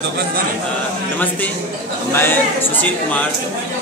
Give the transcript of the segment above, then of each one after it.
नमस्ते, मैं सुशील कुमार,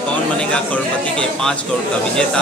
कौन बनेगा करोड़पति के पाँच करोड़ का विजेता।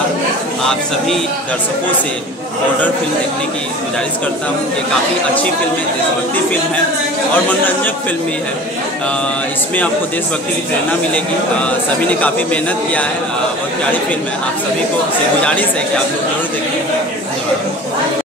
आप सभी दर्शकों से बॉर्डर फ़िल्म देखने की गुजारिश करता हूँ। ये काफ़ी अच्छी फ़िल्म है, देशभक्ति फ़िल्म है और मनोरंजक फ़िल्म भी है। इसमें आपको देशभक्ति की प्रेरणा मिलेगी। सभी ने काफ़ी मेहनत किया है बहुत प्यारी फ़िल्म है। आप सभी को गुजारिश है कि आप लोग ज़रूर देखें।